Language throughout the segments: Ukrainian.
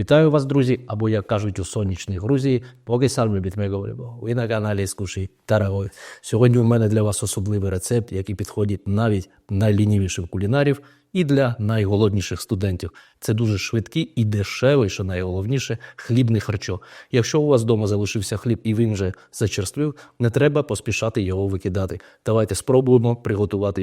Вітаю вас, друзі, або як кажуть у сонячній Грузії, поки самі від говоримо. Ви на каналі Скуші Тарагой. Сьогодні у мене для вас особливий рецепт, який підходить навіть найлінівішим кулінарів і для найголодніших студентів. Це дуже швидкий і дешевий, що найголовніше, хлібний харчо. Якщо у вас вдома залишився хліб і він вже зачерствив, не треба поспішати його викидати. Давайте спробуємо приготувати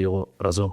його разом.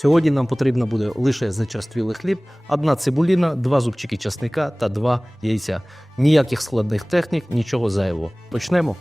Сьогодні нам потрібно буде лише зачерствілий хліб, одна цибуліна, два зубчики часника та два яйця. Ніяких складних технік, нічого зайвого. Почнемо.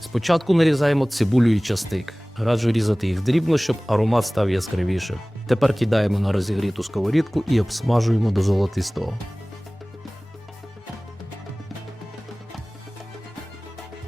Спочатку нарізаємо цибулю і часник. Раджу різати їх дрібно, щоб аромат став яскравішим. Тепер кидаємо на розігріту сковорідку і обсмажуємо до золотистого.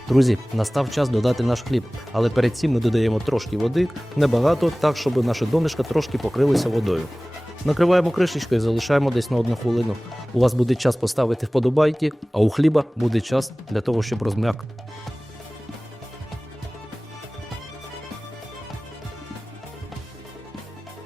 Друзі, настав час додати наш хліб, але перед цим ми додаємо трошки води, небагато, так, щоб наші донышка трошки покрилися водою. Накриваємо кришечкою і залишаємо десь на одну хвилину. У вас буде час поставити вподобайки, а у хліба буде час для того, щоб розм'як.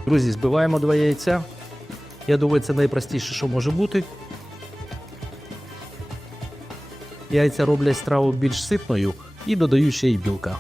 Друзі, збиваємо два яйця. Я думаю, це найпростіше, що може бути. Яйця роблять страву більш ситною і додаю ще й білка.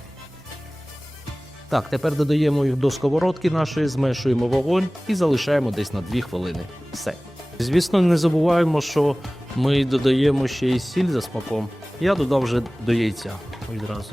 Так, тепер додаємо їх до сковородки нашої, змешуємо вогонь і залишаємо десь на 2 хвилини. Все. Звісно, не забуваємо, що ми додаємо ще й сіль за смаком. Я додав вже до яйця відразу.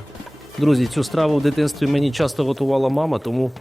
Друзі, цю страву в дитинстві мені часто готувала мама, тому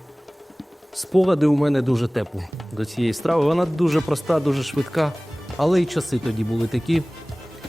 спогади у мене дуже теплі до цієї страви. Вона дуже проста, дуже швидка, але й часи тоді були такі,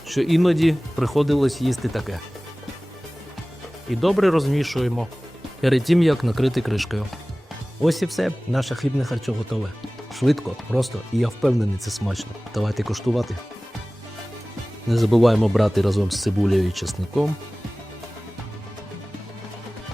що іноді приходилось їсти таке. І добре розмішуємо перед тим, як накрити кришкою. Ось і все, наше хлібне харчо готове. Швидко, просто і я впевнений, це смачно. Давайте коштувати. Не забуваємо брати разом з цибулею і чесником.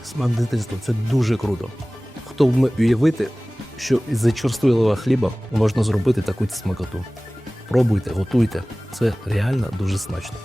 Смак дитинства це дуже круто. Хто вміє уявити, що із зачерствілого хліба можна зробити таку смакоту. Пробуйте, готуйте. Це реально дуже смачно.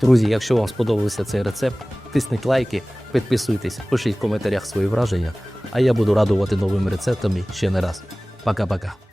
Друзі, якщо вам сподобався цей рецепт, тисніть лайки, підписуйтесь, пишіть в коментарях свої враження, а я буду радувати новими рецептами ще не раз. Пока-пока.